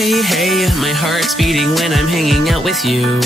Hey, hey, my heart's beating when I'm hanging out with you.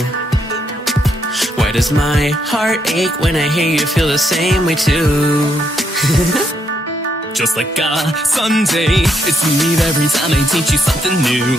Why does my heart ache when I hear you feel the same way too? Just like a Sunday, it's me every time I teach you something new.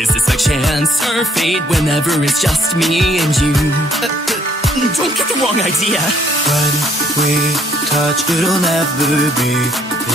Is this like chance or fate whenever it's just me and you? Don't get the wrong idea. When we touch, it'll never be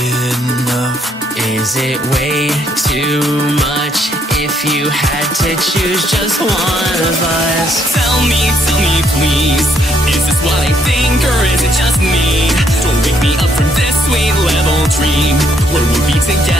enough. Is it way too much if you had to choose just one of us? Tell me, tell me, please. Is this what I think or is it just me? Don't wake me up from this sweet little dream where we'll be together